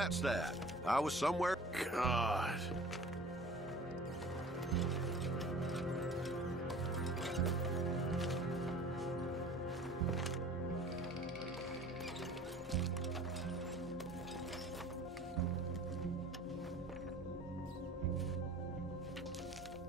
That's that. I was somewhere. God.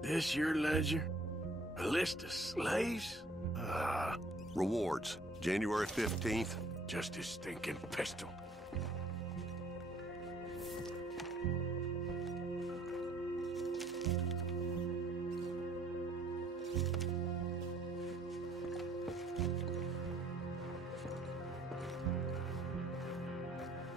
This your ledger? A list of slaves? Ah, Rewards, January 15th. just his stinking pistol.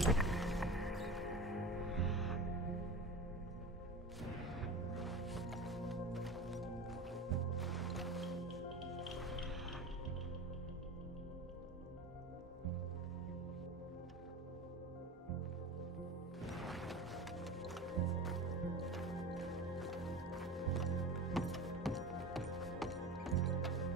Oh,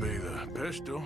be the pistol.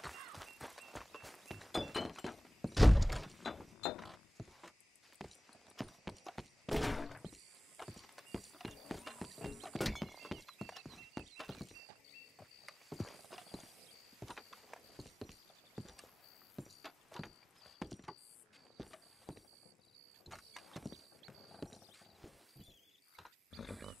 Mm-hmm.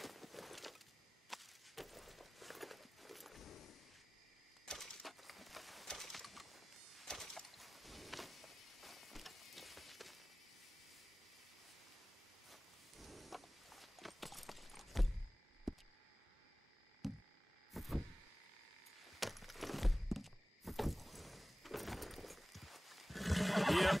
Yep.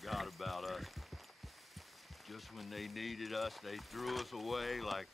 Forgot about us. Just when they needed us, they threw us away like,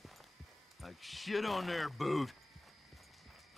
like shit on their boot.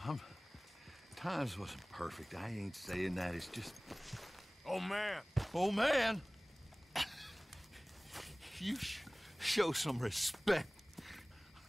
I'm, times wasn't perfect. I ain't saying that. It's just... Oh, man. Oh, man. you sh show some respect.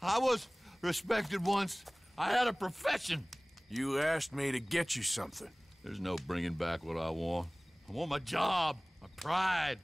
I was respected once. I had a profession. You asked me to get you something. There's no bringing back what I want. I want my job, my pride,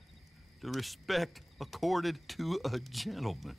the respect accorded to a gentleman.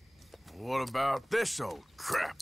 What about this old crap?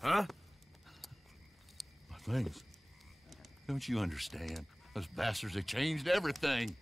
Huh? My things. Don't you understand? Those bastards, they changed everything.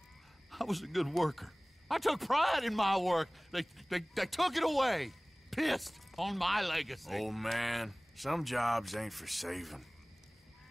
I was a good worker. I took pride in my work. They, they, they took it away. Pissed on my legacy. Old man, some jobs ain't for saving.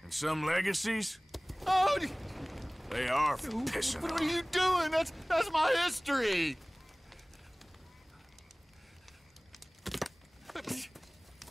And some legacies, Oh, they are for pissing what are you doing? That's, that's my history.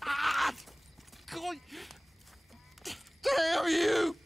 Ah! God. Damn you!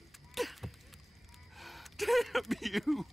Damn you!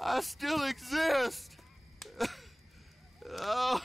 I still exist! Oh.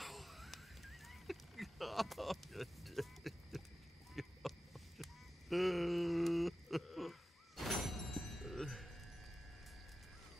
Giddy uh, uh,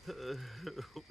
uh,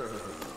up.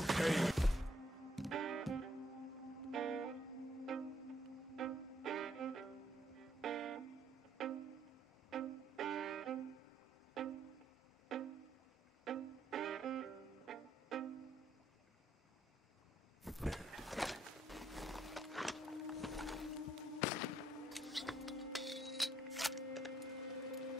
Okay.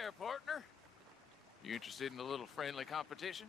There, partner. You interested in a little friendly competition?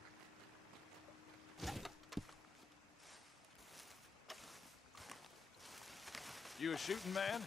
You a shooting man?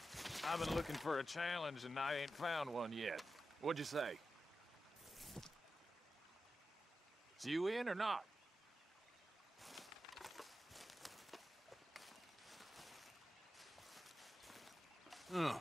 I've been looking for a challenge and I ain't found one yet. What'd you say? Is you in or not? Huh.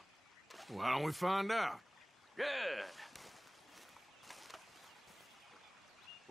Why don't we find out? Good.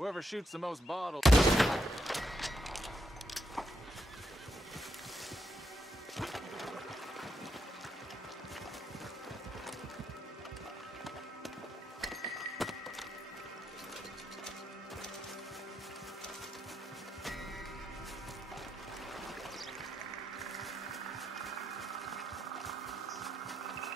Whoever shoots the most bottles.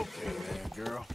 Okay, then, girl.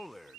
A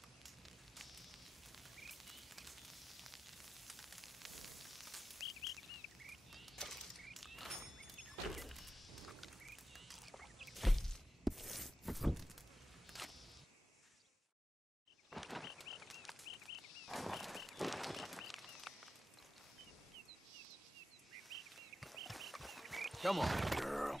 Come on, girl.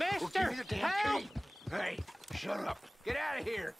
Mister, Or give me the damn help! key. Hey, shut up. Get out of here!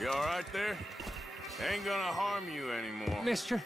You all right there? Ain't gonna harm you anymore. Mister,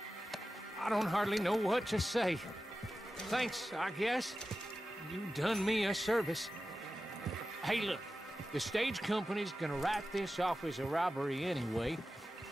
I don't hardly know what to say. Thanks, I guess. You done me a service. Hey, look, the stage company's gonna write this off as a robbery anyway.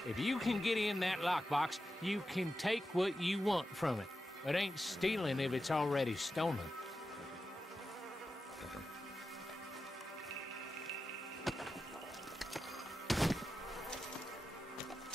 If you can get in that lockbox, you can take what you want from it. It ain't stealing if it's already stolen.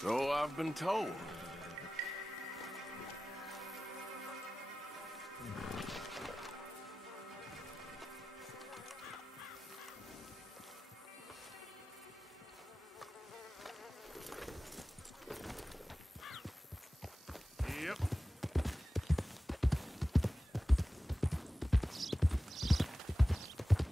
So I've been told.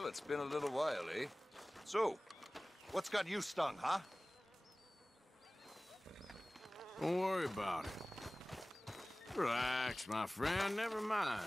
Well, it's been a little while, eh? So, what's got you stung, huh? Don't worry about it. Relax, my friend. Never mind.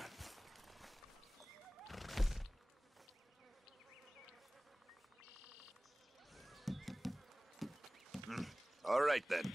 All right, then.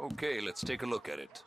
Okay, let's take a look at it.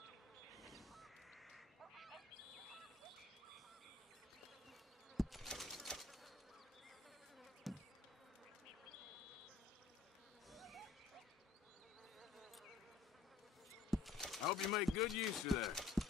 I hope you make good use of that.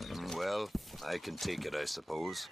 Mm, Well, I can take it, I suppose.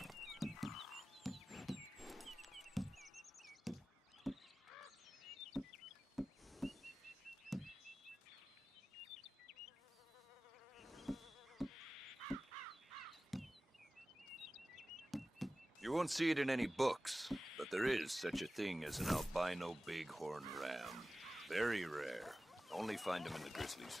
You won't see it in any books, but there is such a thing as an albino bighorn ram. Very rare. Only find them in the grizzlies.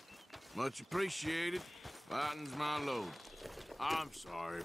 Much appreciated. Lightens my load. I'm sorry.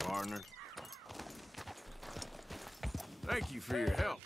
Partner. Thank you for your help.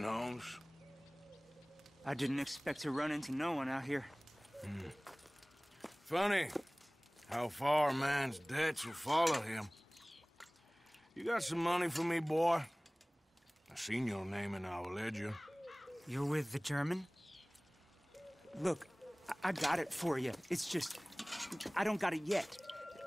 Holmes? I didn't expect to run into no one out here. Hmm. Funny how far a man's debts will follow him. You got some money for me, boy? I seen your name in our ledger. You're with the German? Look, I, I got it for you. It's just, I don't got it yet.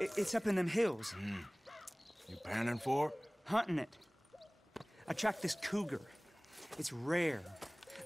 I- it's up in them hills, hmm. You panning for it? hunting it. I tracked this cougar. It's rare.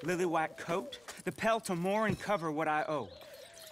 Lily white coat, the pelt more and cover what I owe.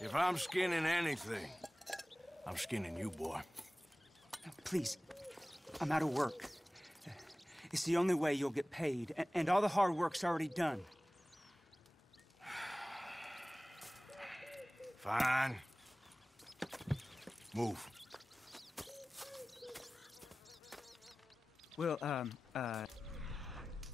If I'm skinning anything, I'm skinning you, boy. Please, I'm out of work. It's the only way you'll get paid, and all the hard work's already done. Fine. Move. Well, um, uh.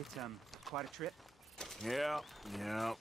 It's, um, quite a trip. Yeah, yeah.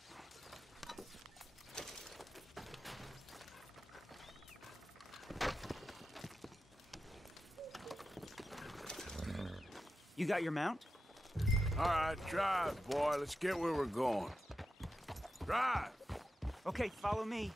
You got your mount? All right, drive, boy. Let's get where we're going. Drive! Okay, follow me.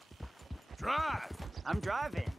Drive! I'm driving.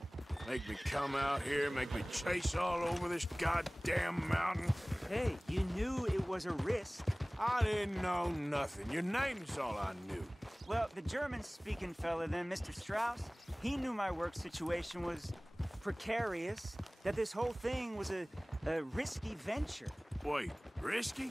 Make me come out here, make me chase all over this goddamn mountain. Hey, you knew it was a risk. I didn't know nothing. Your name's all I knew. Well, the German-speaking fella then, Mr. Strauss, he knew my work situation was precarious, that this whole thing was a, a risky venture. Wait, risky?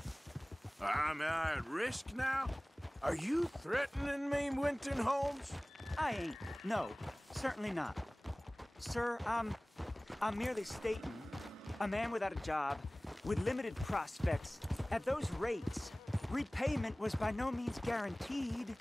I'm I at risk now? Are you threatening me, Winton Holmes? I ain't. No, certainly not. Sir, I'm. I'm merely stating a man without a job, with limited prospects, at those rates, repayment was by no means guaranteed.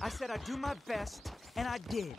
I said I'd do my best, and I did.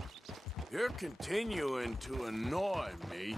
You're continuing to annoy me.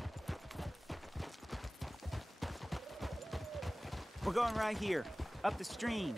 We're going right here, up the stream.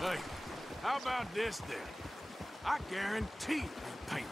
Hey, how about this then? I guarantee you payment.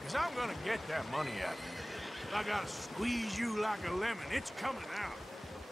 Because I'm gonna get that money out of you. I gotta squeeze you like a lemon. It's coming out.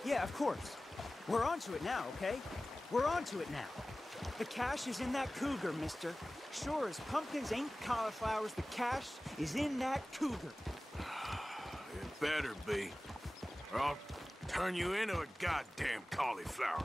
Yeah, of course. We're onto it now, okay? We're onto it now. The cash is in that cougar, mister. Sure as pumpkins ain't cauliflowers, the cash is in that cougar. It better be. Or I'll turn you into a goddamn cauliflower.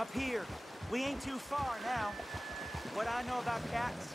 Up here, we ain't too far now. What I know about cats,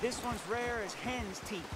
this one's rare as hen's teeth.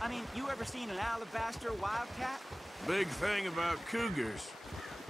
I mean, you ever seen an alabaster wildcat? Big thing about cougars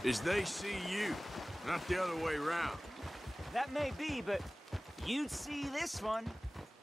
is they see you, not the other way around. That may be, but you'd see this one.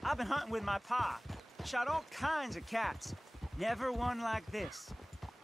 I've been hunting with my pa. Shot all kinds of cats. Never one like this.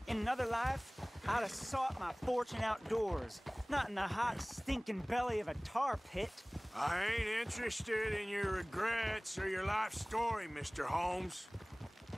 In another life, I'd have sought my fortune outdoors, not in the hot, stinking belly of a tar pit. I ain't interested in your regrets or your life story, Mr. Holmes.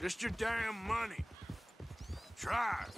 Just your damn money. Drive.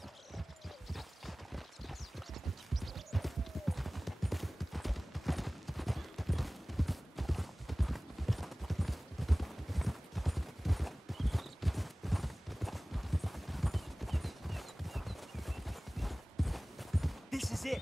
This is it.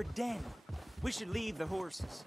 Her den. We should leave the horses.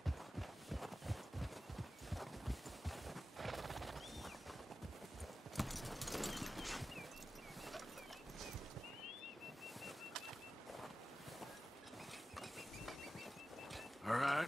All right.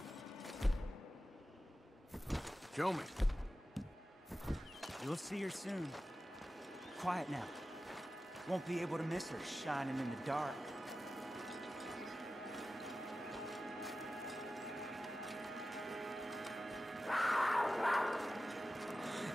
Show me. You'll see her soon. Quiet now. Won't be able to miss her shining in the dark.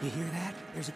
You hear that? There's a...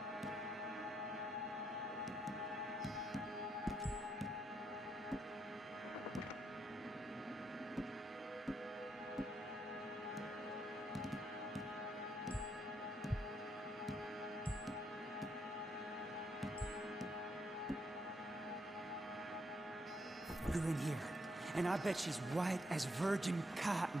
I bet she's white as virgin cotton.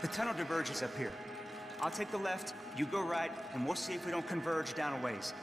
The tunnel diverges up here. I'll take the left, you go right, and we'll see if we don't converge down a ways.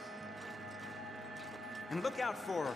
And look out for her.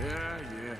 Yeah, yeah.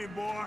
Me, boy.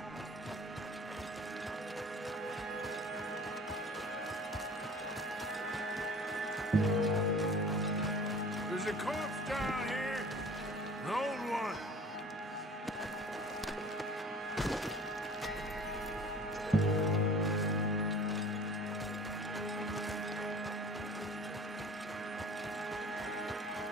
There's a corpse down here.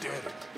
Dead, dead.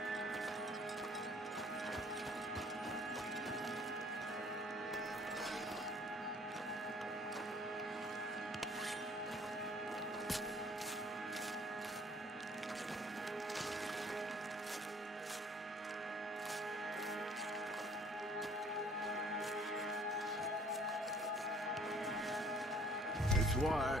It's white.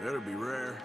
Better be rare.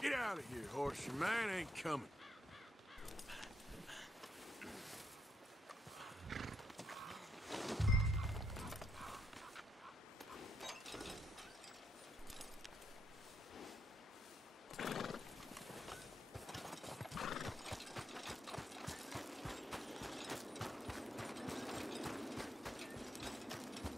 Get out of here, horse. Your man ain't coming.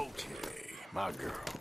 Okay, my girl.